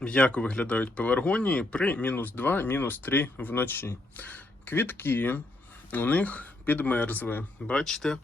як виглядають пеларгонії при мінус 2, мінус 3 вночі. Квітки у них підмерзли. Бачите?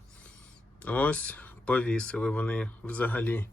Ось повісили вони взагалі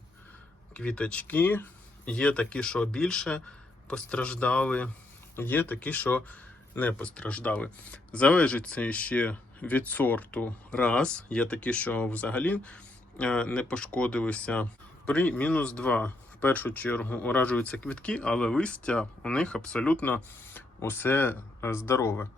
квіточки. Є такі, що більше постраждали, є такі, що не постраждали. Залежить це ще від сорту раз. Є такі, що взагалі е, не пошкодилися. При мінус 2 в першу чергу уражуються квітки, але листя у них абсолютно усе е, здорове.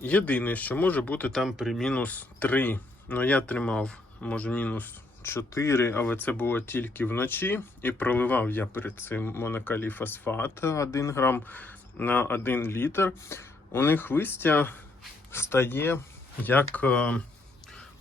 Єдине, що може бути там при мінус 3. Ну, я тримав, може, мінус 4, але це було тільки вночі. І проливав я перед цим монокалій фосфат 1 грам на 1 літр. У них листя стає як е,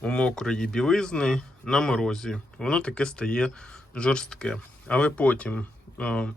у мокрої білизни на морозі. Воно таке стає жорстке. Але потім е,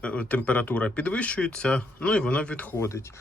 т- температура підвищується, ну і воно відходить.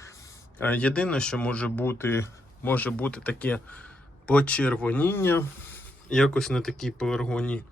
Е, Єдине, що може бути, може бути таке почервоніння, якось на такій пеларгонії.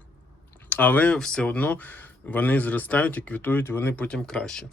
Але все одно вони зростають і квітують вони потім краще.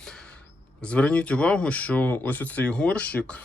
Зверніть увагу, що ось оцей горщик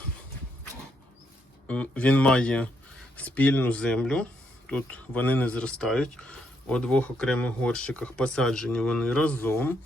він має спільну землю. Тут вони не зростають. У двох окремих горщиках посаджені вони разом.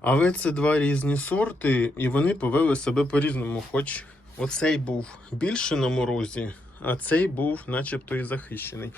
Але це два різні сорти, і вони повели себе по-різному. Хоч оцей був більше на морозі, а цей був начебто і захищений.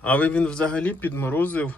Але він взагалі підморозив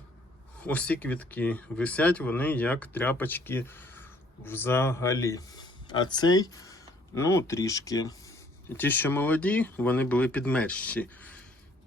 усі квітки. Висять вони як тряпочки взагалі. А цей, ну, трішки. Ті, що молоді, вони були підмерщі.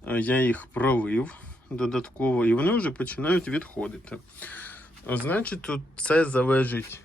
Я їх пролив додатково, і вони вже починають відходити. Значить, тут це залежить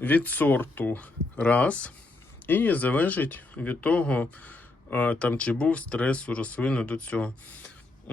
від сорту раз, і залежить від того, там, чи був стрес у рослини до цього.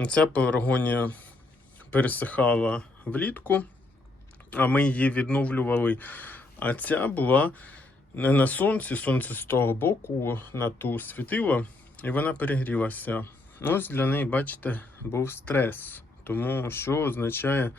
Ця пеларгонія пересихала влітку, а ми її відновлювали. А ця була не на сонці, сонце з того боку на ту світило, і вона перегрілася. Ось для неї, бачите, був стрес. Тому що означає,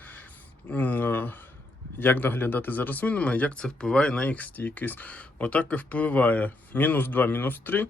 як доглядати за рослинами, як це впливає на їх стійкість. Отак і впливає. Мінус 2, мінус 3.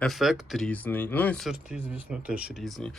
Ефект різний. Ну і сорти, звісно, теж різні.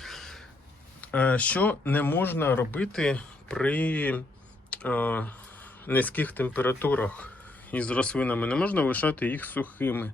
Е, Що не можна робити при е, низьких температурах із рослинами? Не можна лишати їх сухими.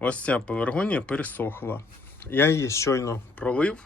Ось ця пеларгонія пересохла. Я її щойно пролив.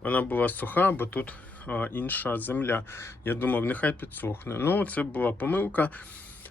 Вона була суха, бо тут а, інша земля. Я думав, нехай підсохне. Ну, це була помилка.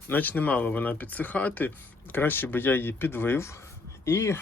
Значить, не мала вона підсихати. Краще би я її підлив, і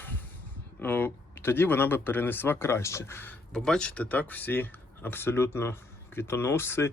ну, тоді вона би перенесла краще. Бо бачите, так всі абсолютно квітоноси,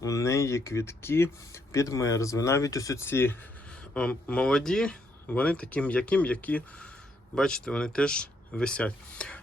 у неї квітки підмерзли. Навіть ось ці молоді, вони такі м'які, м'які, бачите, вони теж висять,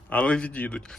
але відійдуть.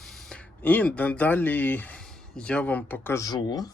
І надалі я вам покажу,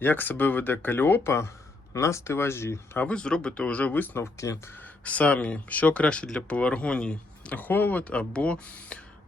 як себе веде каліопа на стелажі. А ви зробите вже висновки самі, що краще для пеларгонії холод або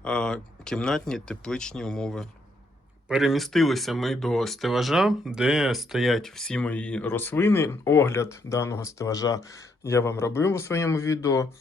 а, кімнатні тепличні умови. Перемістилися ми до стелажа, де стоять всі мої рослини. Огляд даного стелажа я вам робив у своєму відео.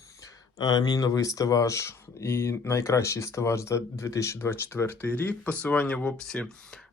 Мій новий стелаж і найкращий стелаж за 2024 рік. Посилання в описі.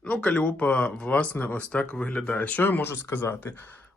Ну, каліопа, власне, ось так виглядає. Що я можу сказати?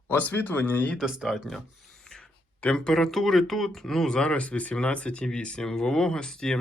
Освітлення її достатньо. Температури тут, ну, зараз 18,8. Вологості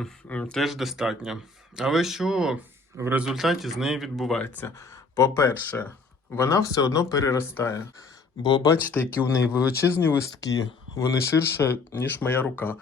теж достатньо. Але що в результаті з нею відбувається? По-перше, вона все одно переростає. Бо бачите, які у неї величезні листки, вони ширше, ніж моя рука.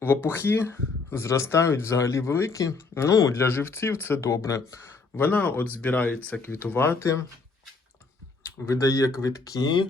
Лопухи зростають взагалі великі. Ну, для живців це добре. Вона от збирається квітувати, видає квитки,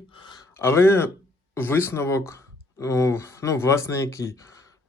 але висновок, ну, власне, який?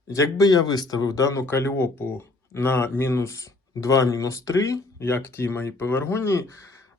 Якби я виставив дану каліопу на мінус 2, мінус 3, як ті мої пеларгонії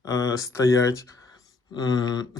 е, стоять,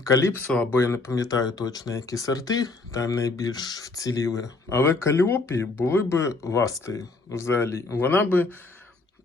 Каліпсо, або я не пам'ятаю точно, які сорти там найбільш вціліли. Але каліопі були би ласти взагалі. Вона би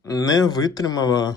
не витримала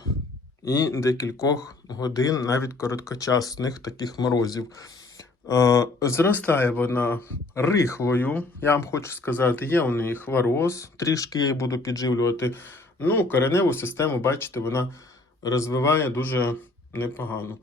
і декількох годин, навіть короткочасних таких морозів. Е, Зростає вона рихлою, я вам хочу сказати, є у неї хвороз, трішки я її буду підживлювати. Ну, кореневу систему, бачите, вона розвиває дуже непогано.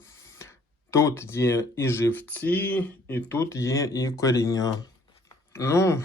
Тут є і живці, і тут є і коріння. Ну,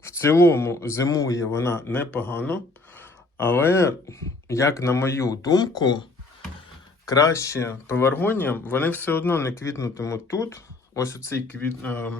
в цілому зимує вона непогано, але, як на мою думку, краще пеларгоніям, вони все одно не квітнутимуть тут. Ось оцей квіт, е,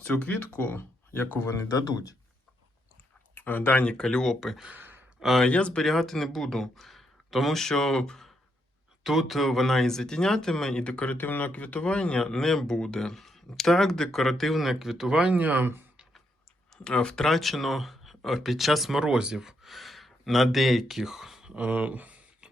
цю квітку, яку вони дадуть, е, дані каліопи, е, я зберігати не буду, тому що тут вона і затінятиме, і декоративного квітування не буде. Так, декоративне квітування е, втрачено е, під час морозів на деяких е,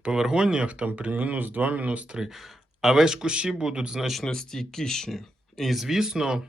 пеларгоніях там при мінус 2, мінус 3. Але ж кущі будуть значно стійкіші. І, звісно,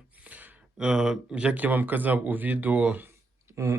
е, як я вам казав у відео,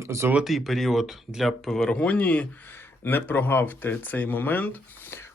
золотий період для пеларгонії. Не прогавте цей момент.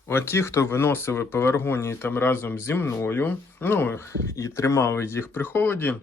От ті, хто виносили пеларгонії там разом зі мною, ну і тримали їх при холоді,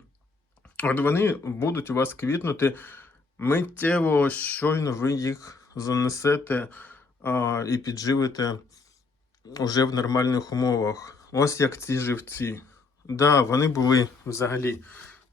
от вони будуть у вас квітнути миттєво, щойно ви їх занесете а, і підживите уже в нормальних умовах. Ось як ці живці. Да, вони були взагалі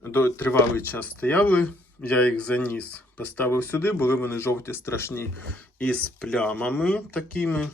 до тривалий час стояли. Я їх заніс, поставив сюди, були вони жовті страшні із плямами такими.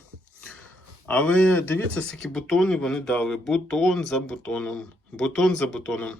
Але дивіться, скільки бутони вони дали. Бутон за бутоном. Бутон за бутоном.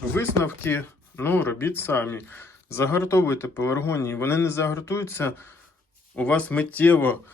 Висновки, ну, робіть самі. Загартовуйте пеларгонії. Вони не загартуються у вас миттєво.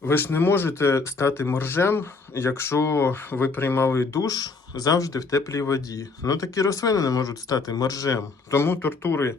Ви ж не можете стати моржем, якщо ви приймали душ завжди в теплій воді. Ну такі рослини не можуть стати моржем. Тому тортури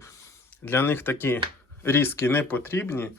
для них такі різкі не потрібні,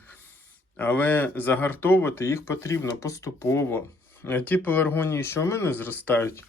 але загартовувати їх потрібно поступово. Ті пеларгонії, що в мене зростають,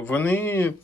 вони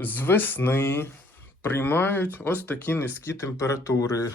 з весни приймають ось такі низькі температури.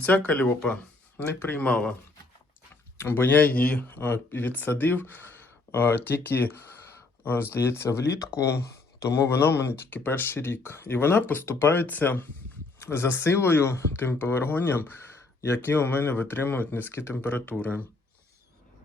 Ця кальопа не приймала бо я її е, відсадив е, тільки, е, здається, влітку, тому вона в мене тільки перший рік. І вона поступається за силою тим пеларгоніям, які у мене витримують низькі температури.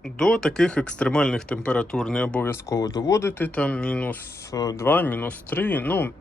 До таких екстремальних температур не обов'язково доводити там мінус 2, мінус 3, ну,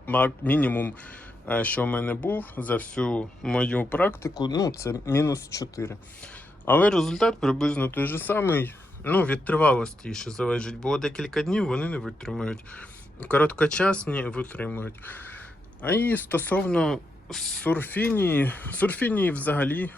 мінімум, е, що в мене був за всю мою практику, ну, це мінус 4. Але результат приблизно той же самий. Ну, від тривалості ще залежить, бо декілька днів вони не витримують. Короткочасні витримують. А і стосовно сурфінії, сурфінії взагалі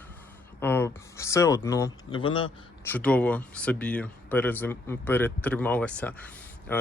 все одно вона чудово собі перетрималася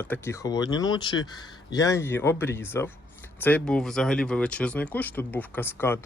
такі холодні ночі. Я її обрізав. Цей був взагалі величезний кущ, тут був каскад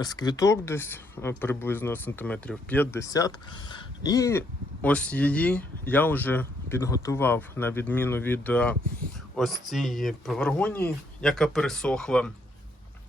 з квіток десь приблизно сантиметрів 50. І ось її я вже підготував на відміну від ось цієї пеларгонії, яка пересохла.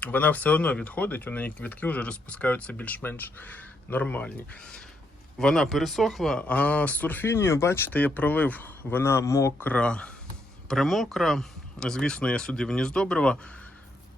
Вона все одно відходить, у неї квітки вже розпускаються більш-менш нормальні. Вона пересохла, а з сурфінією, бачите, я пролив, вона мокра, примокра. Звісно, я сюди вніс добрива,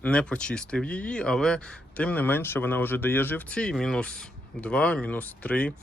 не почистив її, але тим не менше вона вже дає живці, мінус 2, мінус 3.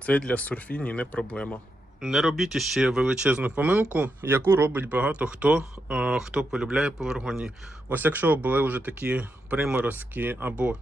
Це для сурфінії не проблема. Не робіть ще величезну помилку, яку робить багато хто, е, хто полюбляє пеларгонії. Ось якщо були вже такі приморозки або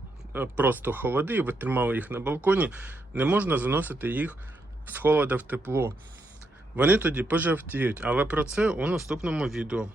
просто холоди, і ви тримали їх на балконі, не можна заносити їх з холода в тепло. Вони тоді пожавтіють, але про це у наступному відео.